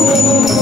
Música